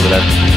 over there.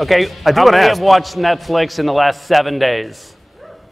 Okay, I do how wanna many ask- have watched Netflix in the last seven days?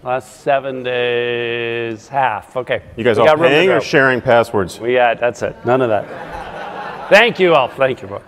Last seven days, half. Okay. You guys We all to paying or sharing passwords? We got, that's it. None of that. Thank you, Alf. Thank you, bro.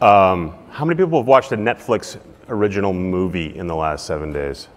Um, how many people have watched a Netflix original movie in the last seven days?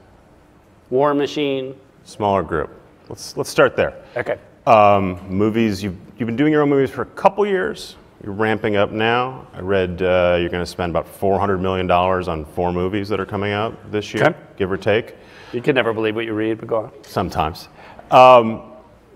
War Machine. Smaller group. Let's let's start there. Okay. Um, movies. You've you've been doing your own movies for a couple years. You're ramping up now. I read uh, you're going to spend about 400 million dollars on four movies that are coming out this year, Okay. give or take. You can never believe what you read, but go on. Sometimes. Um,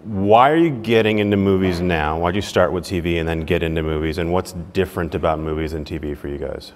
why are you getting into movies now? Why'd you start with TV and then get into movies? And what's different about movies and TV for you guys?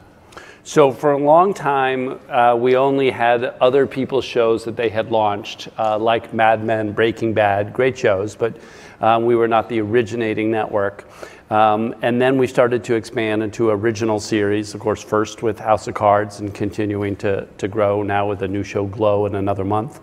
So for a long time, uh, we only had other people's shows that they had launched, uh, like Mad Men, Breaking Bad, great shows, but um, we were not the originating network. Um, and then we started to expand into original series, of course, first with House of Cards and continuing to, to grow now with the new show Glow in another month.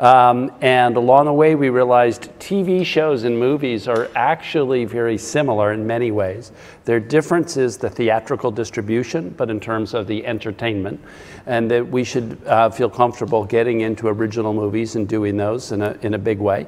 Um, and along the way, we realized TV shows and movies are actually very similar in many ways. Their difference is the theatrical distribution, but in terms of the entertainment, and that we should uh, feel comfortable getting into original movies and doing those in a, in a big way.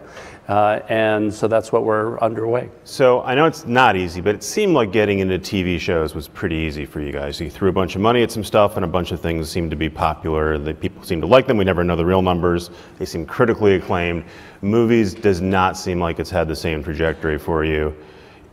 Uh, and so that's what we're underway. So I know it's not easy, but it seemed like getting into TV shows was pretty easy for you guys. You threw a bunch of money at some stuff, and a bunch of things seemed to be popular. The people seemed to like them. We never know the real numbers. They seem critically acclaimed. Movies does not seem like it's had the same trajectory for you.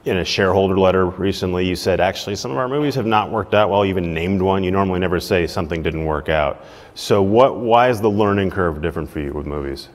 In a shareholder letter recently, you said actually some of our movies have not worked out well. You even named one. You normally never say something didn't work out. So what? Why is the learning curve different for you with movies?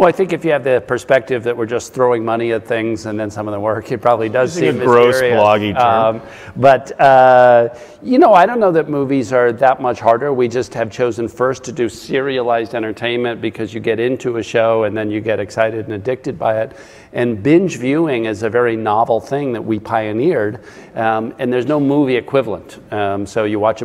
Well, I think if you have the perspective that we're just throwing money at things and then some of them work, it probably does Using seem a gross bloggy term. Um, but uh, you know, I don't know that movies are that much harder. We just have chosen first to do serialized entertainment because you get into a show and then you get excited and addicted by it. And binge viewing is a very novel thing that we pioneered, um, and there's no movie equivalent. Um, so you watch a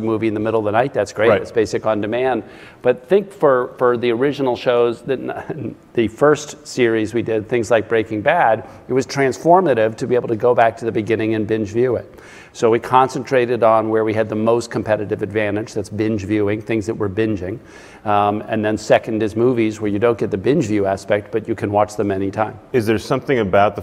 movie in the middle of the night, that's great. Right. It's basic on demand. But think for, for the original shows, that the first series we did, things like Breaking Bad, it was transformative to be able to go back to the beginning and binge view it. So we concentrated on where we had the most competitive advantage, that's binge viewing, things that we're binging. Um, and then second is movies, where you don't get the binge view aspect, but you can watch them anytime. Is there something about the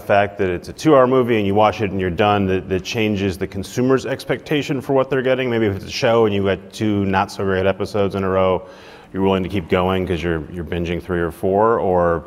fact that it's a two hour movie and you watch it and you're done that, that changes the consumer's expectation for what they're getting? Maybe if it's a show and you get two not so great episodes in a row, you're willing to keep going because you're, you're binging three or four, or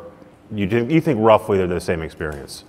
you, you think roughly they're the same experience?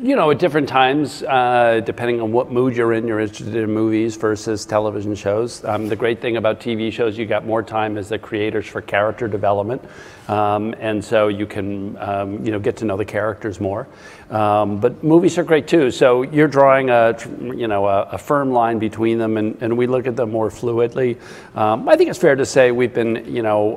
You know, at different times, uh, depending on what mood you're in, you're interested in movies versus television shows. Um, the great thing about TV shows, you got more time as the creators for character development, um, and so you can, um, you know, get to know the characters more. Um, but movies are great too. So you're drawing a, you know, a, a firm line between them, and, and we look at them more fluidly. Um, I think it's fair to say we've been, you know,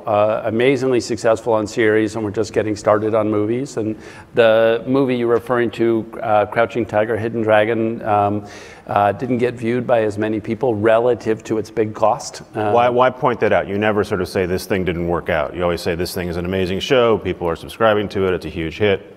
uh, amazingly successful on series, and we're just getting started on movies. And the movie you're referring to, uh, Crouching Tiger, Hidden Dragon, um, uh, didn't get viewed by as many people relative to its big cost. Uh, Why, why point that out? You never sort of say this thing didn't work out. You always say this thing is an amazing show, people are subscribing to it, it's a huge hit.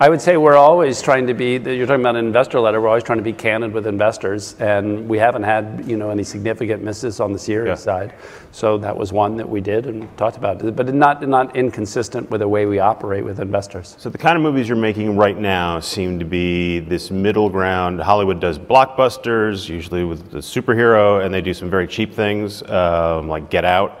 I would say we're always trying to be. You're talking about an investor letter. We're always trying to be candid with investors, and we haven't had you know any significant misses on the series Yeah. side. So that was one that we did and talked about, it, but not not inconsistent with the way we operate with investors. So the kind of movies you're making right now seem to be this middle ground. Hollywood does blockbusters, usually with the superhero, and they do some very cheap things um, like Get Out.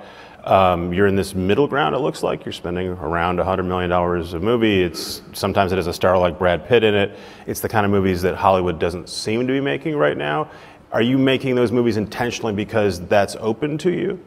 Um, you're in this middle ground. It looks like you're spending around $100 million a movie. It's sometimes it has a star like Brad Pitt in it. It's the kind of movies that Hollywood doesn't seem to be making right now. Are you making those movies intentionally because that's open to you?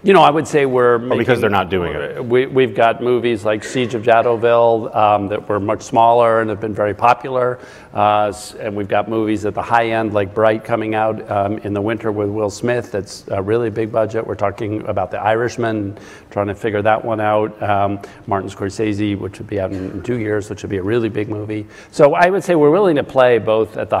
You know, I would say we're Or because they're not doing it? We, we've got movies like Siege of Jadotville um, that were much smaller and have been very popular, uh, and we've got movies at the high end like Bright coming out um, in the winter with Will Smith. That's a really big budget. We're talking about The Irishman, trying to figure that one out. Um, Martin Scorsese, which would be out in, in two years, which would be a really big movie. So I would say we're willing to play both at the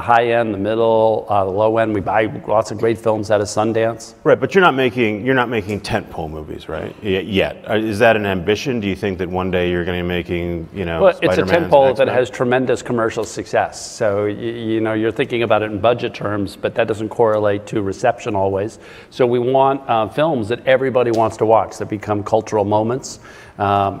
high end, the middle, uh, the low end. We buy lots of great films out of Sundance. Right, but you're not making you're not making 10 tentpole movies, right? Yet, Uh, is that an ambition? Do you think that one day you're going to be making, you know, Well, it's a tentpole that has tremendous commercial success. So you know you're thinking about it in budget terms, but that doesn't correlate to reception always. So we want uh, films that everybody wants to watch that become cultural moments, um,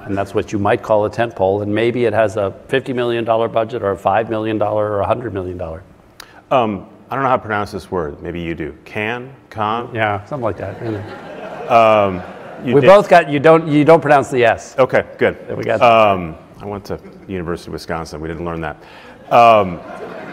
and that's what you might call a tentpole. And maybe it has a $50 million budget, or a $5 million, or a $100 million. Um, I don't know how to pronounce this word. Maybe you do. Can? Con? Yeah, something like that. You We did- both got you. Don't you don't pronounce the S. Okay, good. There we go. Um, I went to University of Wisconsin. We didn't learn that. Um,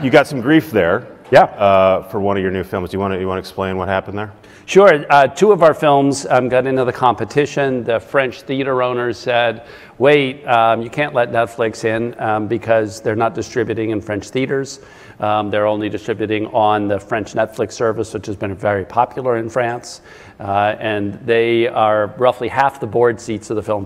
you got some grief there. Yeah. Uh, for one of your new films. Do you want to you want to explain what happened there? Sure. Uh, two of our films um, got into the competition. The French theater owners said, wait, um, you can't let Netflix in um, because they're not distributing in French theaters. Um, they're only distributing on the French Netflix service, which has been very popular in France. Uh, and they are roughly half the board seats of the film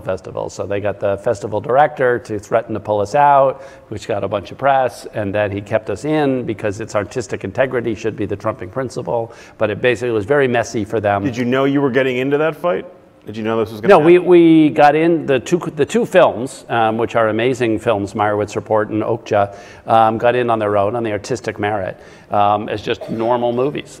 festival. So they got the festival director to threaten to pull us out, which got a bunch of press, and then he kept us in because its artistic integrity should be the trumping principle. But it basically was very messy for them. Did you know you were getting into that fight? Did you know this was going No, to we, we got in the two, the two films, um, which are amazing films, Meyerowitz Report and Okja, um, got in on their own on the artistic merit um, as just normal movies.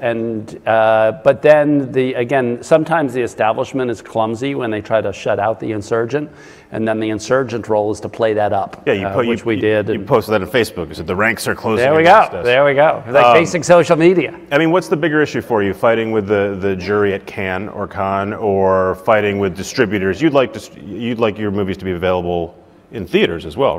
And, uh, but then, the, again, sometimes the establishment is clumsy when they try to shut out the insurgent, and then the insurgent role is to play that up, Yeah, you uh, put, which you, we did. You and posted that on Facebook. You said the ranks are closing. there we go. us." There we go. Like basic social media. I mean, what's the bigger issue for you? Fighting with the, the jury at Cannes or Cannes, or fighting with distributors? You'd like to, you'd like your movies to be available in theaters as well,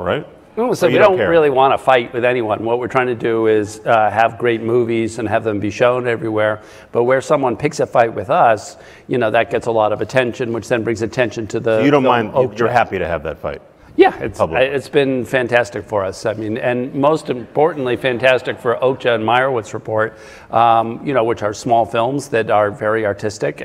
right? No, so we you don't, really want to fight with anyone. What we're trying to do is uh, have great movies and have them be shown everywhere. But where someone picks a fight with us, you know, that gets a lot of attention, which then brings attention to the. You don't mind. Okja. You're happy to have that fight. Yeah, it's, public. it's been fantastic for us. I mean, and most importantly, fantastic for Okja and Meyerowitz Report, um, you know, which are small films that are very artistic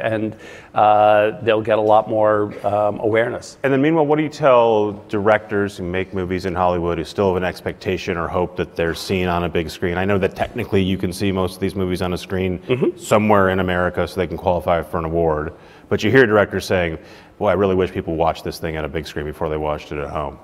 and uh, they'll get a lot more um, awareness. And then, meanwhile, what do you tell directors who make movies in Hollywood who still have an expectation or hope that they're seen on a big screen? I know that technically you can see most of these movies on a screen Mm-hmm. somewhere in America so they can qualify for an award. But you hear directors saying, Boy, I really wish people watched this thing on a big screen before they watched it at home.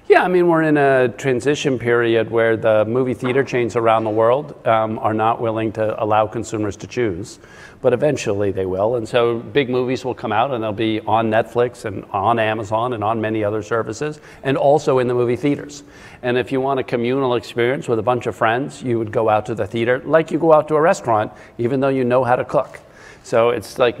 Yeah, I mean, we're in a transition period where the movie theater chains around the world um, are not willing to allow consumers to choose, but eventually they will. And so big movies will come out and they'll be on Netflix and on Amazon and on many other services and also in the movie theaters. And if you want a communal experience with a bunch of friends, you would go out to the theater like you go out to a restaurant, even though you know how to cook. So it's like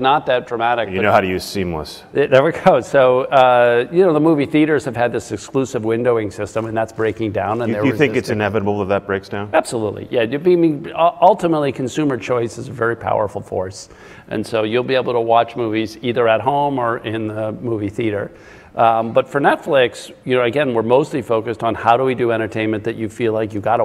not that dramatic. You know how to use Seamless. there we go. So, uh, you know, the movie theaters have had this exclusive windowing system, and that's breaking down. And Do they're you think it's inevitable that that breaks down? Absolutely, yeah. I mean, ultimately, consumer choice is a very powerful force, and so you'll be able to watch movies either at home or in the movie theater. Um, but for Netflix, you know, again, we're mostly focused on how do we do entertainment that you feel like you got to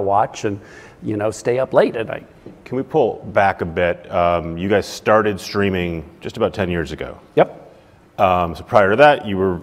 watch and, you know, stay up late at night. Can we pull back a bit? Um, you guys started streaming just about 10 years ago. Yep, Um, so prior to that, you were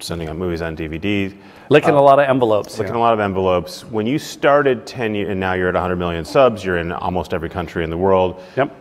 sending out movies on DVD, licking a lot of envelopes. looking a lot of envelopes. When you started 10 years, and now you're at 100 million subs, you're in almost every country in the world. Yep.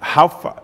How far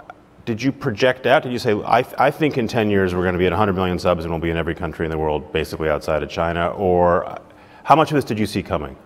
did you project out? Did you say, I, I think in 10 years we're going to be at 100 million subs and we'll be in every country in the world, basically outside of China? Or how much of this did you see coming?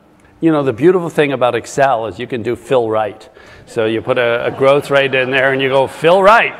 You know, the beautiful thing about Excel is you can do fill right. So you put a, a growth rate in there and you go fill right.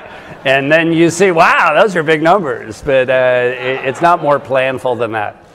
And then you see, wow, those are big numbers. But uh, it, it's not more planful than that.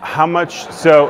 How much? So,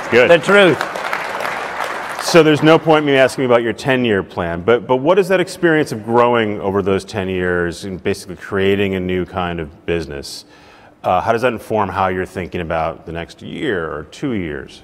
it's good. The truth. So there's no point in me asking about your 10-year plan, but but what is that experience of growing over those 10 years and basically creating a new kind of business? Uh, how does that inform how you're thinking about the next year or two years?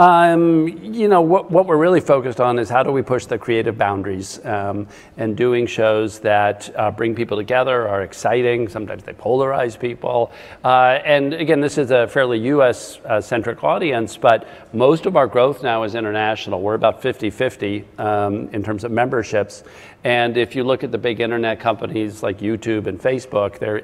Um, you know, what, what we're really focused on is how do we push the creative boundaries um, and doing shows that uh, bring people together, are exciting. Sometimes they polarize people. Uh, and again, this is a fairly US uh, centric audience, but most of our growth now is international. We're about 50 50 um, in terms of memberships. And if you look at the big internet companies like YouTube and Facebook, they're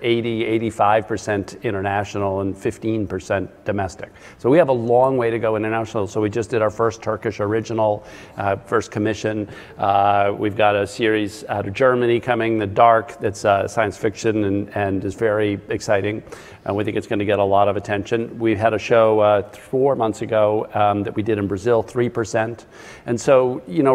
80, 85% international and 15% domestic. So we have a long way to go international. So we just did our first Turkish original, uh, first commission. Uh, we've got a series out of Germany coming, The Dark, that's uh, science fiction and, and is very exciting. And we think it's going to get a lot of attention. We had a show uh, four months ago um, that we did in Brazil, 3%. And so, you know,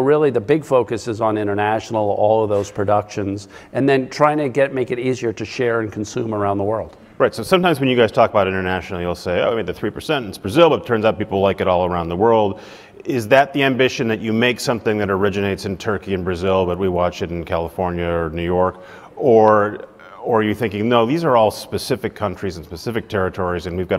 really the big focus is on international, all of those productions, and then trying to get make it easier to share and consume around the world. Right. So sometimes when you guys talk about international, you'll say, "Oh, I made the three percent. It's Brazil," but it turns out people like it all around the world. Is that the ambition that you make something that originates in Turkey and Brazil, but we watch it in California or New York, or or are you thinking, no, these are all specific countries and specific territories, and we've got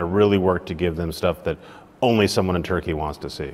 to really work to give them stuff that only someone in Turkey wants to see?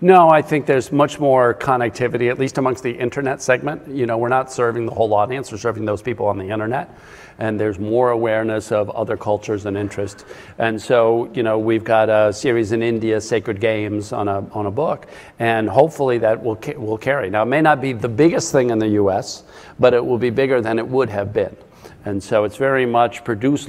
No, I think there's much more connectivity, at least amongst the internet segment. You know, we're not serving the whole audience, we're serving those people on the internet. And there's more awareness of other cultures and interests. And so, you know, we've got a series in India, Sacred Games, on a, on a book. And hopefully that will, will carry. Now, it may not be the biggest thing in the US, but it will be bigger than it would have been. And so it's very much produced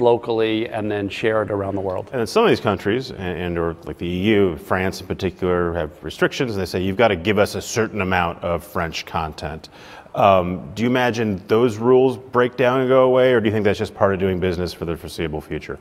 locally and then shared around the world. And in some of these countries, and, and, or like the EU, France in particular, have restrictions. And they say you've got to give us a certain amount of French content. Um, do you imagine those rules break down and go away, or do you think that's just part of doing business for the foreseeable future?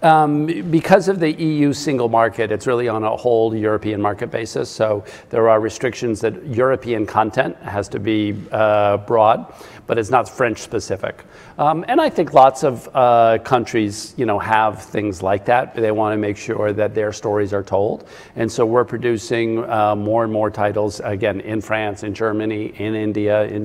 Um, because of the EU single market, it's really on a whole European market basis. So there are restrictions that European content has to be uh, broad, but it's not French specific. Um, and I think lots of uh, countries, you know, have things like that. They want to make sure that their stories are told. And so we're producing uh, more and more titles, again, in France, in Germany, in India, in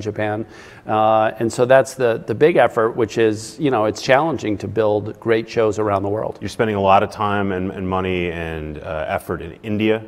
Japan. Uh, and so that's the, the big effort, which is, you know, it's challenging to build great shows around the world. You're spending a lot of time and, and money and uh, effort in India.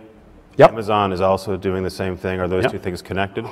Yep. Amazon is also doing the same thing. Are those yep. two things connected?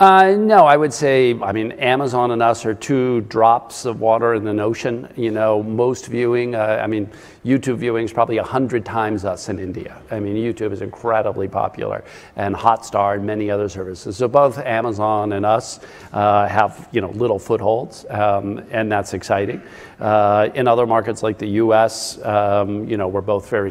Uh, no, I would say, I mean, Amazon and us are two drops of water in the ocean. You know, most viewing, uh, I mean, YouTube viewing is probably 100 times us in India. I mean, YouTube is incredibly popular, and Hotstar and many other services. So both Amazon and us uh, have, you know, little footholds, um, and that's exciting. Uh, in other markets like the US, um, you know, we're both very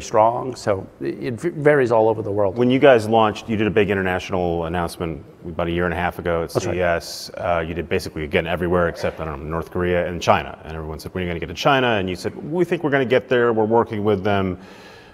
strong. So it varies all over the world. When you guys launched, you did a big international announcement about a year and a half ago at CES. Right. Uh, you did basically again everywhere except I don't know North Korea and China. And everyone said, "When are you going to get to China?" And you said, "We think we're going to get there. We're working with them."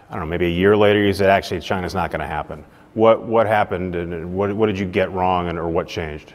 I don't know. Maybe a year later, you said, "Actually, China's not going to happen." What what happened, and what what did you get wrong, and or what changed?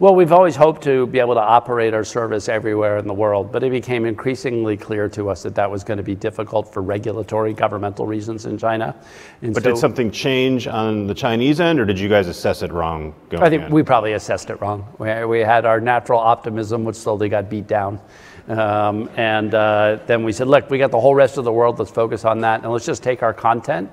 Well, we've always hoped to be able to operate our service everywhere in the world, but it became increasingly clear to us that that was going to be difficult for regulatory governmental reasons in China. And but so, did something change on the Chinese end, or did you guys assess it wrong? I think in? we probably assessed it wrong. We, we had our natural optimism, which slowly got beat down. Um, and uh, then we said, look, we got the whole rest of the world. Let's focus on that, and let's just take our content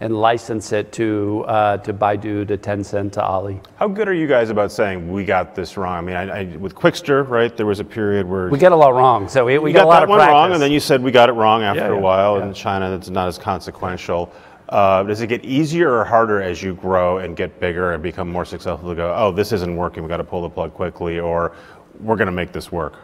and license it to uh, to Baidu, to Tencent, to Ali. How good are you guys about saying we got this wrong? I mean, I, I, with Qwikster, right? There was a period where we get a lot wrong. So we, we got, got, a lot that of one practice. wrong, and then you said we got it wrong after yeah, yeah, a while. yeah. In China, that's not as consequential. Uh, does it get easier or harder as you grow and get bigger and become more successful to go, oh, this isn't working, we got to pull the plug quickly, or we're going to make this work?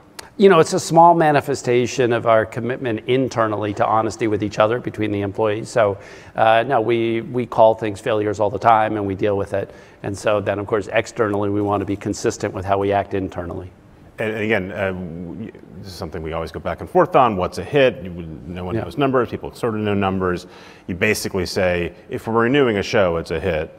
You know, it's a small manifestation of our commitment internally to honesty with each other between the employees. So, uh, no, we, we call things failures all the time and we deal with it. And so then, of course, externally, we want to be consistent with how we act internally. And again, uh, this is something we always go back and forth on. What's a hit? No one yeah. knows numbers. People sort of know numbers. You basically say, if we're renewing a show, it's a hit.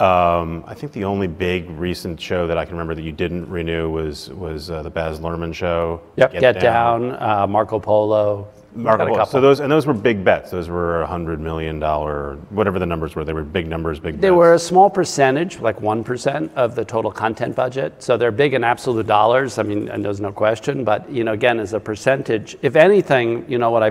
Um, I think the only big recent show that I can remember that you didn't renew was was uh, the Baz Luhrmann show. Yep, Get, Get Down, Down uh, Marco Polo. Marco Polo. So those and those were big bets. Those were a hundred million dollar, whatever the numbers were. They were big numbers, big. They bets. were a small percentage, like one percent of the total content budget. So they're big in absolute dollars. I mean, and there's no question. But you know, again, as a percentage, if anything, you know, what I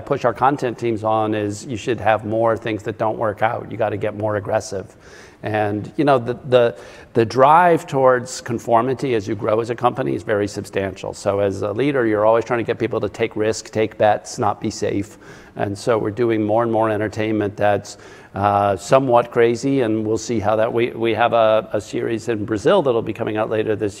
push our content teams on is you should have more things that don't work out. You got to get more aggressive. And you know the, the, the drive towards conformity as you grow as a company is very substantial. So as a leader, you're always trying to get people to take risk, take bets, not be safe. And so we're doing more and more entertainment that's uh, somewhat crazy, and we'll see how that. We, we have a, a series in Brazil that'll be coming out later this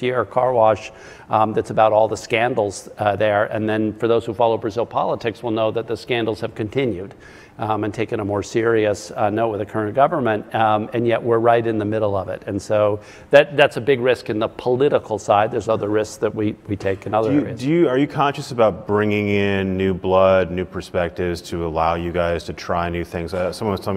year, Car Wash, um, that's about all the scandals uh, there. And then for those who follow Brazil politics will know that the scandals have continued um, and taken a more serious uh, note with the current government, um, and yet we're right in the middle of it. And so that, that's a big risk in the political side. There's other risks that we, we take in other do you, areas. Do you, are you conscious about bringing in new blood, new perspectives to allow you guys to try new things? Uh, someone was telling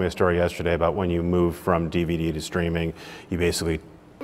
me a story yesterday about when you moved from DVD to streaming, you basically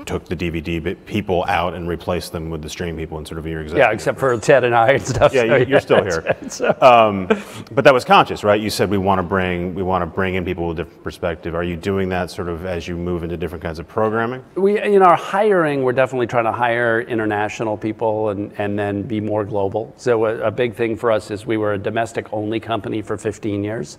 took the DVD people out and replaced them with the stream people and sort of your executive. Yeah, except for Ted and I and stuff. Yeah, so you're yeah, still here. So. Um, but that was conscious, right? You said we want to bring we want to bring in people with a different perspective. Are you doing that sort of as you move into different kinds of programming? We, in our hiring, we're definitely trying to hire international people and, and then be more global. So a, a big thing for us is we were a domestic only company for 15 years,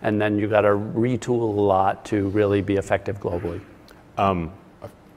and then you've got to retool a lot to really be effective globally. Um,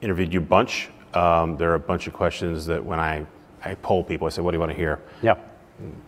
interviewed you a bunch. Um, there are a bunch of questions that when I, I poll people, I say, what do you want to hear? Yeah.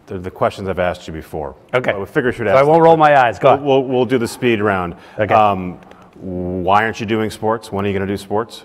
They're the questions I've asked you before. Okay. I figure should ask. So I won't roll my eyes. Go we'll, we'll, we'll, do the speed round. Okay. Um, why aren't you doing sports? When are you going to do sports?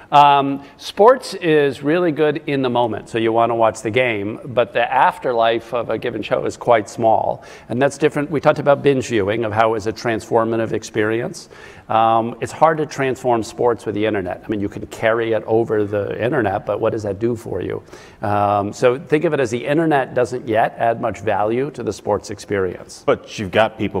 Um, sports is really good in the moment, so you want to watch the game, but the afterlife of a given show is quite small. And that's different. We talked about binge viewing, of how it's a transformative experience. Um, it's hard to transform sports with the internet. I mean, you can carry it over the internet, but what does that do for you? Um, so think of it as the internet doesn't yet add much value to the sports experience. But you've got people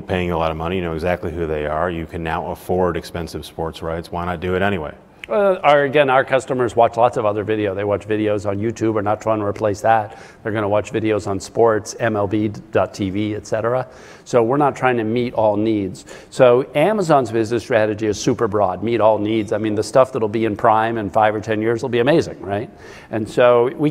paying a lot of money, you know exactly who they are. You can now afford expensive sports rights. Why not do it anyway? Uh, our, again, our customers watch lots of other video. They watch videos on YouTube. We're not trying to replace that. They're going to watch videos on sports, MLB.tv, et cetera. So we're not trying to meet all needs. So Amazon's business strategy is super broad, meet all needs. I mean, the stuff that'll be in Prime in five or 10 years will be amazing, right? And so we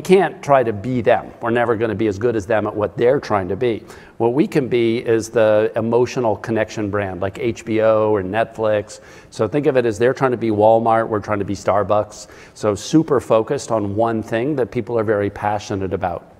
can't try to be them. We're never going to be as good as them at what they're trying to be. What we can be is the emotional connection brand, like HBO or Netflix. So think of it as they're trying to be Walmart, we're trying to be Starbucks. So super focused on one thing that people are very passionate about.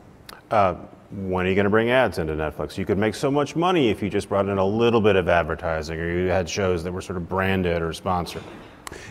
Uh, when are you going to bring ads into Netflix? You could make so much money if you just brought in a little bit of advertising or you had shows that were sort of branded or sponsored.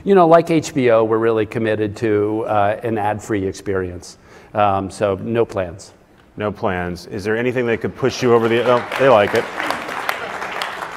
You know, like HBO, we're really committed to uh, an ad free experience. Um, so, no plans. No plans. Is there anything that could push you over the. Oh, they like it.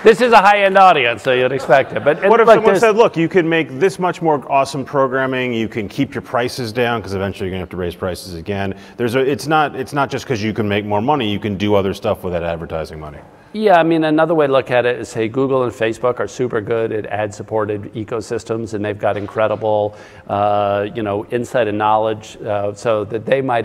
This is a high-end audience, so you'd expect it. But what if someone said, "Look, you can make this much more awesome programming. You can keep your prices down because eventually you're going to have to raise prices again." There's a. It's not. It's not just because you can make more money. You can do other stuff with that advertising money. Yeah, I mean, another way to look at it is say Google and Facebook are super good at ad supported ecosystems and they've got incredible, uh, you know, insight and knowledge uh, so that they might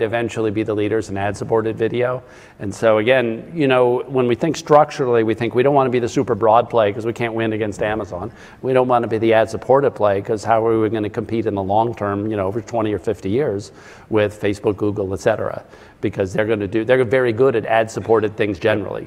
eventually be the leaders in ad supported video. And so, again, you know, when we think structurally, we think we don't want to be the super broad play because we can't win against Amazon. We don't want to be the ad supported play because how are we going to compete in the long term, you know, over 20 or 50 years with Facebook, Google, et cetera? Because they're going to do, they're very good at ad supported things generally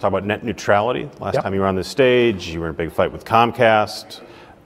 talk about net neutrality. Last yep. time you were on this stage, you were in a big fight with Comcast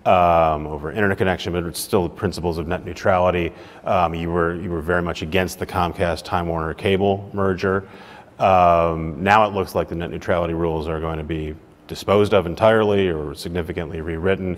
um, over internet connection, but it's still the principles of net neutrality. Um, you were you were very much against the Comcast Time Warner Cable merger. Um, now it looks like the net neutrality rules are going to be disposed of entirely or significantly rewritten.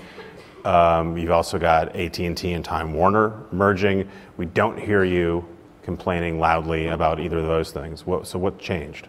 Um, you've also got AT&T and Time Warner merging. We don't hear you complaining loudly about either of those things. What, so what changed?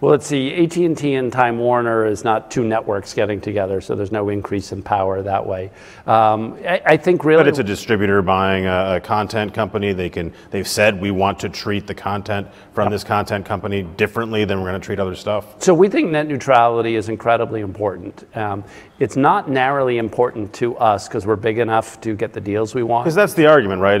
Well, let's see. AT&T and Time Warner is not two networks getting together, so there's no increase in power that way. Um, I, I, think really, but it's a distributor buying a, a, content company. They can. They've said we want to treat the content from this content company differently than we're going to treat other stuff. So we think net neutrality is incredibly important. Um, it's not narrowly important to us because we're big enough to get the deals we want. Because that's the argument, right?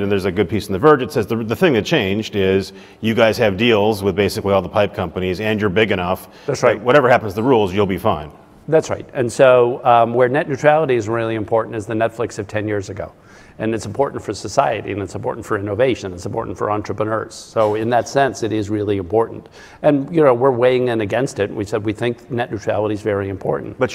And there's a good piece in The Verge. It says the, the thing that changed is you guys have deals with basically all the pipe companies, and you're big enough. That's right. whatever happens to the rules, you'll be fine. That's right. And so, um, where net neutrality is really important is the Netflix of 10 years ago. And it's important for society, and it's important for innovation, it's important for entrepreneurs. So, in that sense, it is really important. And, you know, we're weighing in against it. We said we think net neutrality is very important. But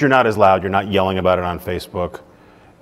you're not as loud, you're not yelling about it on Facebook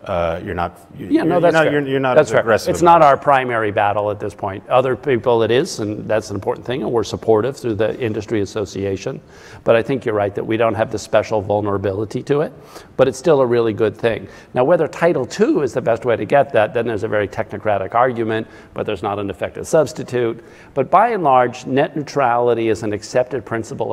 uh, you're not. Yeah, no, you're that's not, fair. You're, you're not that's fair. aggressive. It's not our primary battle at this point. Other people it is, and that's an important thing, and we're supportive through the industry association. But I think you're right that we don't have the special vulnerability to it, but it's still a really good thing. Now, whether Title II is the best way to get that, then there's a very technocratic argument, but there's not an effective substitute. But by and large, net neutrality is an accepted principle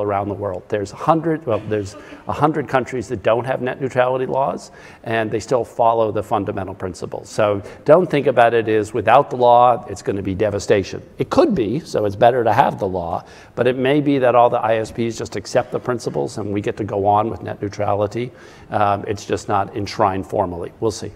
around the world. There's 100, well, there's 100 countries that don't have net neutrality laws, and they still follow the fundamental principles. So don't think about it as without the law, it's going to be devastation. It could be, so it's better to have the law, but it may be that all the ISPs just accept the principles and we get to go on with net neutrality. Um, it's just not enshrined formally. We'll see.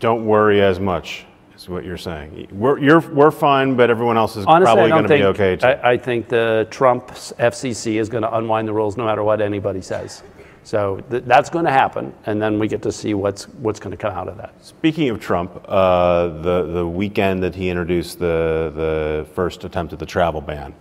Don't worry as much. Is what you're saying. We're you're we're fine, but everyone else is Honestly, probably going to be okay too. I, I think the Trump FCC is going to unwind the rules no matter what anybody says. So th- that's going to happen, and then we get to see what's what's going to come out of that. Speaking of Trump, uh, the the weekend that he introduced the the first attempt at the travel ban,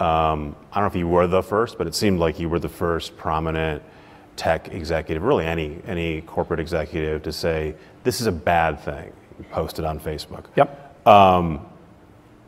um, I don't know if you were the first, but it seemed like you were the first prominent tech executive, really any any corporate executive, to say this is a bad thing. You posted on Facebook. Yep.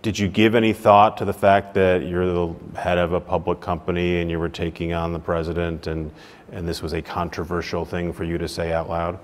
Did you give any thought to the fact that you're the head of a public company and you were taking on the president, and and this was a controversial thing for you to say out loud?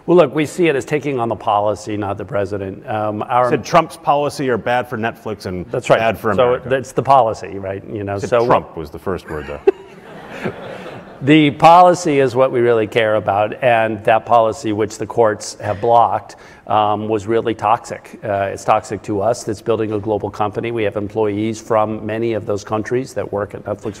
Well, look, we see it as taking on the policy, not the president. Um, our Said Trump's policy are bad for Netflix and that's right. bad for so America. that's the policy, right? You know, so Trump was the first word, though. The policy is what we really care about, and that policy, which the courts have blocked, um, was really toxic. Uh, it's toxic to us that's building a global company. We have employees from many of those countries that work at Netflix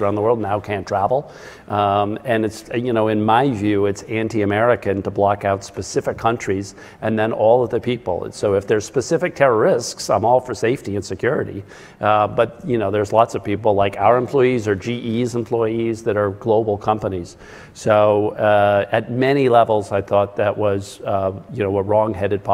around the world now can't travel. Um, and it's, you know, in my view, it's anti American to block out specific countries and then all of the people. So if there's specific terror risks, I'm all for safety and security. Uh, but, you know, there's lots of people like our employees or GE's employees that are global companies. So uh, at many levels, I thought that was, uh, you know, a wrong-headed policy,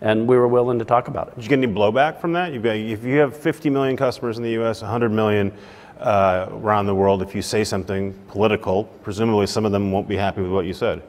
and we were willing to talk about it. Did you get any blowback from that? You've got, if you have 50 million customers in the U.S., 100 million uh, around the world, if you say something political, presumably some of them won't be happy with what you said.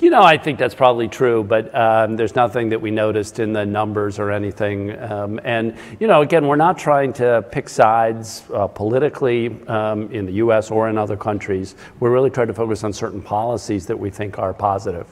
You know, I think that's probably true, but um, there's nothing that we noticed in the numbers or anything. Um, and, you know, again, we're not trying to pick sides uh, politically um, in the US or in other countries. We're really trying to focus on certain policies that we think are positive.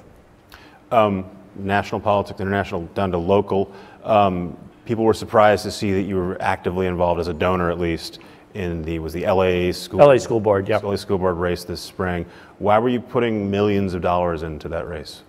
National politics, international, down to local. Um, people were surprised to see that you were actively involved as a donor, at least, in the was the LA school LA School Board, yeah. LA school board race this spring. Why were you putting millions of dollars into that race?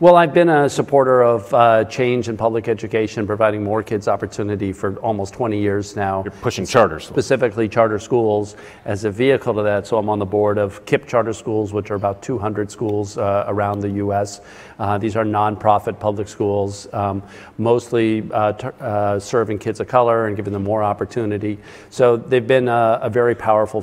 Well, I've been a supporter of uh, change in public education, providing more kids opportunity for almost 20 years now. You're pushing charter schools. specifically charter schools as a vehicle to that. So I'm on the board of KIPP charter schools, which are about 200 schools uh, around the U.S. Uh, these are nonprofit public schools, um, mostly uh, uh, serving kids of color and giving them more opportunity. So they've been a, a very powerful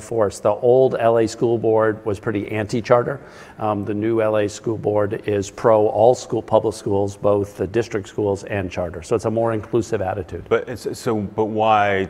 force. The old LA school board was pretty anti-charter. Um, the new LA school board is pro all school public schools, both the district schools and charter. So it's a more inclusive attitude. But it's, so, but why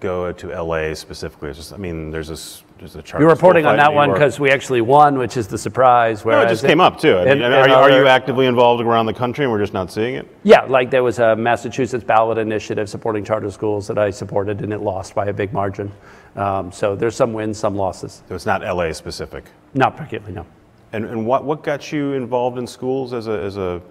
go to LA specifically? It's just, I mean, there's this, there's a charter. You're reporting on that one because we actually won, which is the surprise. No, it whereas just came up too. I mean, in- I are, you, are you actively involved around the country and we're just not seeing it? Yeah, like there was a Massachusetts ballot initiative supporting charter schools that I supported, and it lost by a big margin. Um, so there's some wins, some losses. So it's not LA specific. Not particularly, no. And, and what, what got you involved in schools as a, as a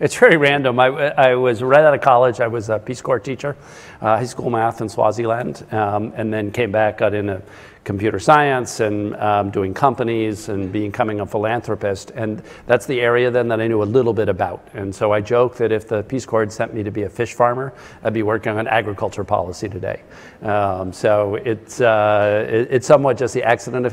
It's very random. I, I was right out of college. I was a Peace Corps teacher, uh, high school math in Swaziland, um, and then came back, got into computer science and um, doing companies and becoming a philanthropist. And that's the area then that I knew a little bit about. And so I joke that if the Peace Corps had sent me to be a fish farmer, I'd be working on agriculture policy today. Um, so it's, uh, it- it's somewhat just the accident of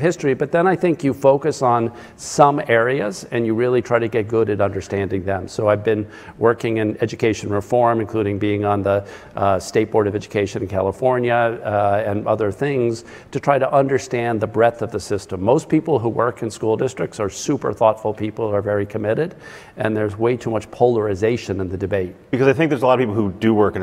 history. But then I think you focus on some areas and you really try to get good at understanding them. So I've been working in education reform, including being on the uh, State Board of Education in California uh, and other things to try to understand the breadth of the system. Most people who work in school districts are super thoughtful people, are very committed, and there's way too much polarization in the debate. Because I think there's a lot of people who do work in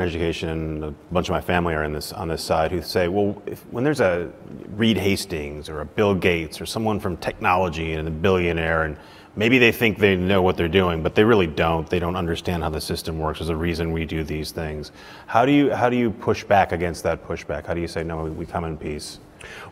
education, and a bunch of my family are in this on this side, who say, well, if, when there's a Reed Hastings or a Bill Gates or someone from technology and a billionaire, and maybe they think they know what they're doing, but they really don't. They don't understand how the system works. There's a reason we do these things. How do you how do you push back against that pushback? How do you say no? We come in peace.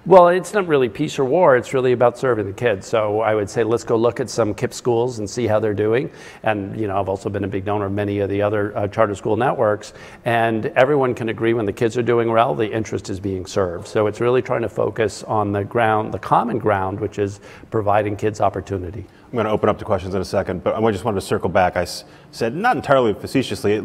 Well, it's not really peace or war. It's really about serving the kids. So I would say let's go look at some KIPP schools and see how they're doing. And you know, I've also been a big donor of many of the other uh, charter school networks. And everyone can agree when the kids are doing well, the interest is being served. So it's really trying to focus on the ground, the common ground, which is providing kids opportunity. I'm going to open up to questions in a second, but I just wanted to circle back. I said, not entirely facetiously, it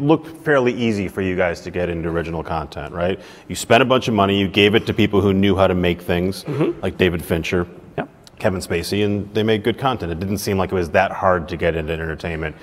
looked fairly easy for you guys to get into original content, right? You spent a bunch of money, you gave it to people who knew how to make things, mm-hmm. like David Fincher, yep. Kevin Spacey, and they made good content. It didn't seem like it was that hard to get into entertainment.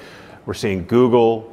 We're seeing Google,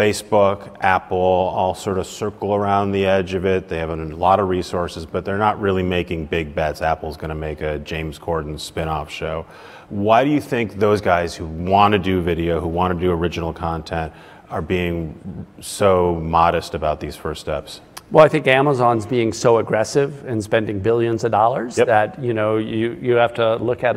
Facebook, Apple all sort of circle around the edge of it. They have a lot of resources, but they're not really making big bets. Apple's going to make a James Corden spin off show. Why do you think those guys who want to do video, who want to do original content, are being so modest about these first steps? Well, I think Amazon's being so aggressive and spending billions of dollars yep. that you know you, you have to look at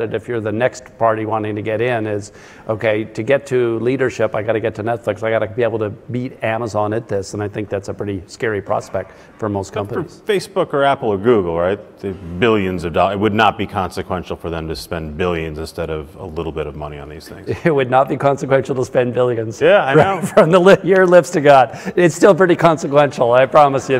it if you're the next party wanting to get in is okay to get to leadership I got to get to Netflix I got to be able to beat Amazon at this and I think that's a pretty scary prospect for most companies. For Facebook or Apple or Google, right? The billions of dollars. It would not be consequential for them to spend billions instead of a little bit of money on these things. It would not be consequential to spend billions. Yeah, I know. From the li- your lips to God, it's still pretty consequential. I promise you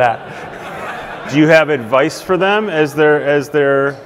that. Do you have advice for them as their as their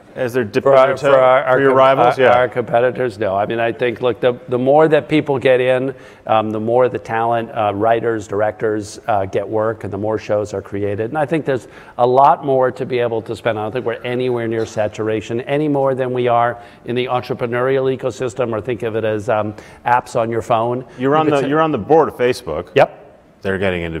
as they're dipping for, our, for, our, for your rivals? Our, yeah. our competitors, no. I mean, I think, look, the, the more that people get in, um, the more the talent, uh, writers, directors uh, get work, and the more shows are created. And I think there's a lot more to be able to spend. I don't think we're anywhere near saturation any more than we are in the entrepreneurial ecosystem, or think of it as um, apps on your phone. You're on the you're on the board of Facebook. Yep. They're getting into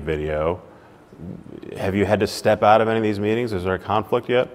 video. Have you had to step out of any of these meetings? Is there a conflict yet?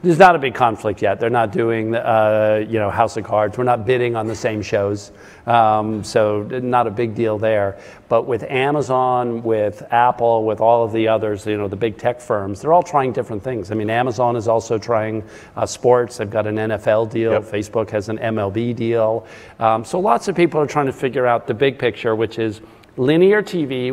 There's not a big conflict yet. They're not doing, uh, you know, House of Cards. We're not bidding on the same shows, um, so not a big deal there. But with Amazon, with Apple, with all of the others, you know, the big tech firms, they're all trying different things. I mean, Amazon is also trying uh, sports. They've got an NFL deal. Yep. Facebook has an MLB deal. Um, so lots of people are trying to figure out the big picture, which is Linear TV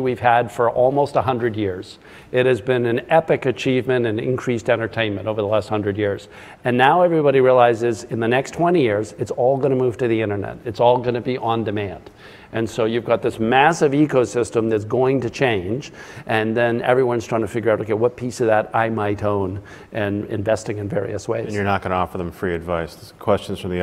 we've had for almost 100 years. It has been an epic achievement and increased entertainment over the last 100 years. And now everybody realizes in the next 20 years, it's all going to move to the internet. It's all going to be on demand. And so you've got this massive ecosystem that's going to change, and then everyone's trying to figure out, okay, what piece of that I might own, and investing in various ways. And you're not going to offer them free advice. Questions from the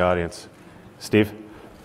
audience. Steve?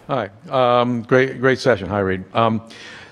Hi. Um, great, great session. Hi, Reed. Um,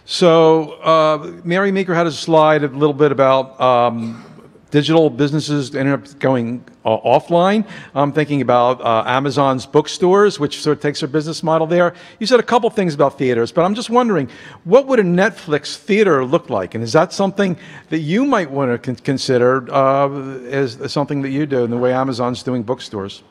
so uh, Mary Meeker had a slide a little bit about um, digital businesses ended up going uh, offline. I'm thinking about uh, Amazon's bookstores, which sort of takes their business model there. You said a couple things about theaters, but I'm just wondering, what would a Netflix theater look like? And is that something that you might want to con- consider uh, as, as something that you do in the way Amazon's doing bookstores?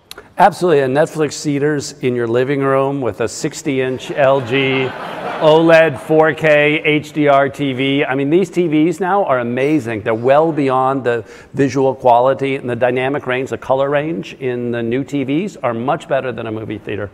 Absolutely, a Netflix theaters in your living room with a 60-inch LG OLED 4K HDR TV. I mean, these TVs now are amazing. They're well beyond the visual quality and the dynamic range, the color range in the new TVs are much better than a movie theater.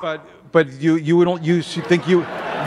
But but you you don't you think you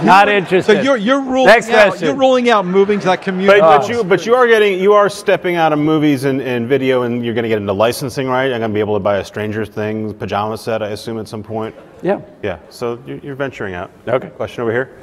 not interested. So you're you're ruling Next out question. you're ruling out moving to that community. But, but you but you are getting you are stepping out of movies and, and video and you're going to get into licensing, right? You're going to be able to buy a Stranger Things pajama set, I assume, at some point. Yeah. Yeah. So you're, you're venturing out. Okay. Question over here.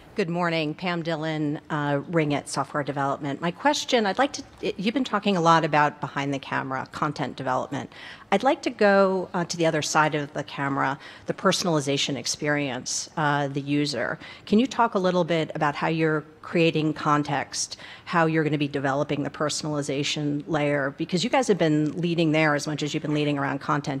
Good morning, Pam Dillon, uh, Ringit Software Development. My question, I'd like to, you've been talking a lot about behind the camera content development. I'd like to go uh, to the other side of the camera, the personalization experience, uh, the user. Can you talk a little bit about how you're creating context, how you're going to be developing the personalization layer? Because you guys have been leading there as much as you've been leading around content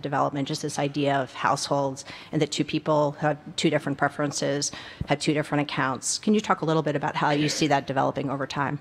development, just this idea of households and that two people have two different preferences, have two different accounts. Can you talk a little bit about how you see that developing over time?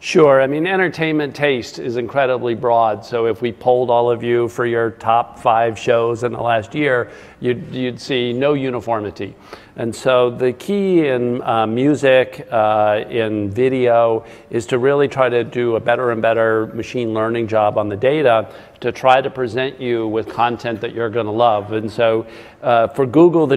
Sure. I mean, entertainment taste is incredibly broad. So if we polled all of you for your top five shows in the last year, you'd, you'd see no uniformity. And so the key in uh, music, uh, in video, is to really try to do a better and better machine learning job on the data to try to present you with content that you're going to love. And so uh, for Google, the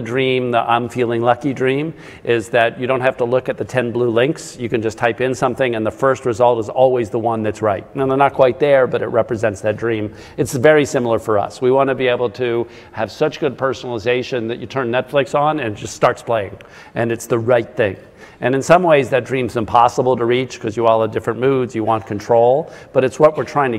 dream, the I'm feeling lucky dream, is that you don't have to look at the 10 blue links. You can just type in something, and the first result is always the one that's right. Now, they're not quite there, but it represents that dream. It's very similar for us. We want to be able to have such good personalization that you turn Netflix on and just just starts playing, and it's the right thing. And in some ways, that dream's impossible to reach because you all have different moods, you want control. But it's what we're trying to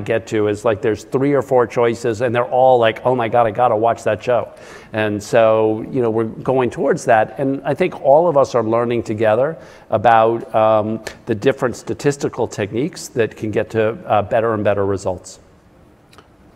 get to is like there's three or four choices, and they're all like, oh my God, I gotta watch that show. And so, you know, we're going towards that. And I think all of us are learning together about um, the different statistical techniques that can get to uh, better and better results.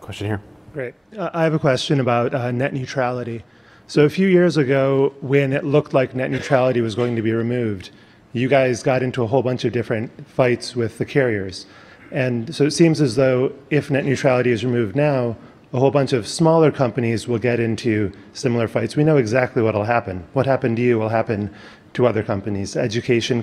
Question here. Great. Uh, I have a question about uh, net neutrality. So a few years ago, when it looked like net neutrality was going to be removed, you guys got into a whole bunch of different fights with the carriers. And so it seems as though if net neutrality is removed now, a whole bunch of smaller companies will get into similar fights. We know exactly what will happen. What happened to you will happen to other companies, education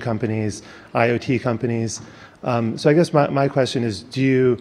companies, IoT companies. Um, so I guess my, my question is, do you,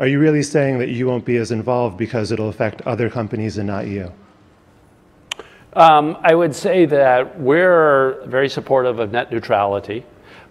are you really saying that you won't be as involved because it'll affect other companies and not you? Um, I would say that we're very supportive of net neutrality,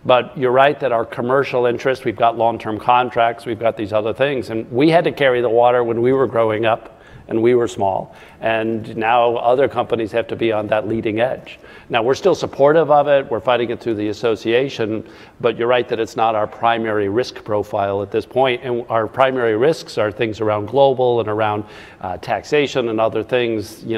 but you're right that our commercial interests, we've got long term contracts, we've got these other things, and we had to carry the water when we were growing up and we were small. And now other companies have to be on that leading edge. Now, we're still supportive of it, we're fighting it through the association, but you're right that it's not our primary risk profile at this point. And our primary risks are things around global and around uh, taxation and other things, you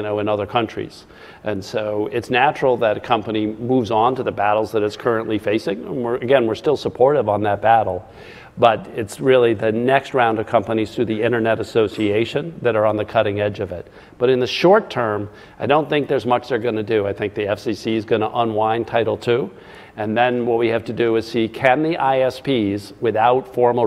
know, in other countries. And so it's natural that a company moves on to the battles that it's currently facing. And we're, again, we're still supportive on that battle. But it's really the next round of companies through the Internet Association that are on the cutting edge of it. But in the short term, I don't think there's much they're going to do. I think the FCC is going to unwind Title II. And then what we have to do is see can the ISPs, without formal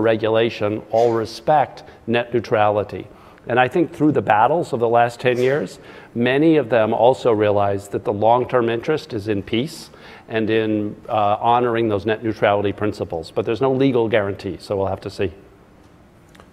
regulation, all respect net neutrality? And I think through the battles of the last 10 years, many of them also realized that the long term interest is in peace and in uh, honoring those net neutrality principles. But there's no legal guarantee, so we'll have to see.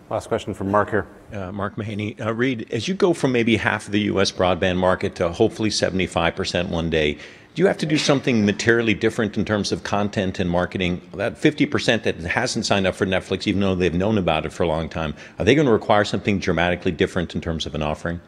Last question from Mark here. Uh, Mark Mahaney. Uh, Reed, as you go from maybe half of the U.S. broadband market to hopefully 75% one day, do you have to do something materially different in terms of content and marketing? That 50% that hasn't signed up for Netflix, even though they've known about it for a long time, are they going to require something dramatically different in terms of an offering?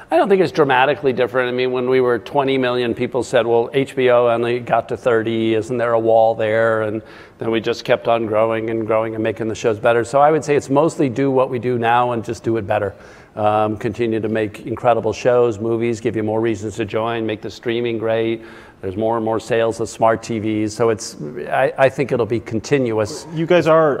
I don't think it's dramatically different. I mean, when we were 20 million, people said, well, HBO only got to 30. Isn't there a wall there? And then we just kept on growing and growing and making the shows better. So I would say it's mostly do what we do now and just do it better. Um, continue to make incredible shows, movies, give you more reasons to join, make the streaming great, there's more and more sales of smart TVs, so it's. I, I think it'll be continuous. You guys are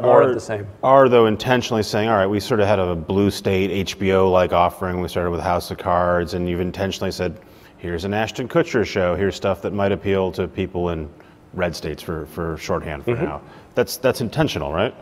more are, the same. Are though intentionally saying, all right, we sort of had a blue state HBO like offering. We started with House of Cards, and you've intentionally said, here's an Ashton Kutcher show. Here's stuff that might appeal to people in red states for for shorthand for mm-hmm. now. That's that's intentional, right?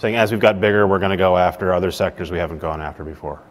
Saying as we've got bigger, we're going to go after other sectors we haven't gone after before.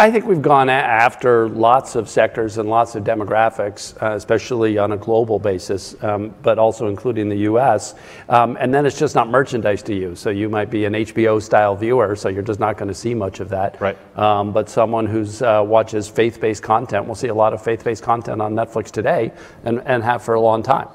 I think we've gone after lots of sectors and lots of demographics, uh, especially on a global basis, um, but also including the US. Um, and then it's just not merchandise to you. So you might be an HBO style viewer, so you're just not going to see much of that. Right. Um, but someone who uh, watches faith based content will see a lot of faith based content on Netflix today and, and have for a long time.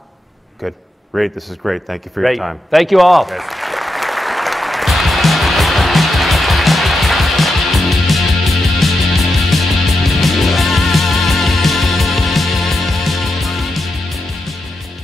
Good. Great. This is great. Thank you for great. your time. Thank you all.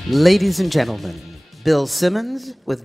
Ladies and gentlemen, Bill Simmons with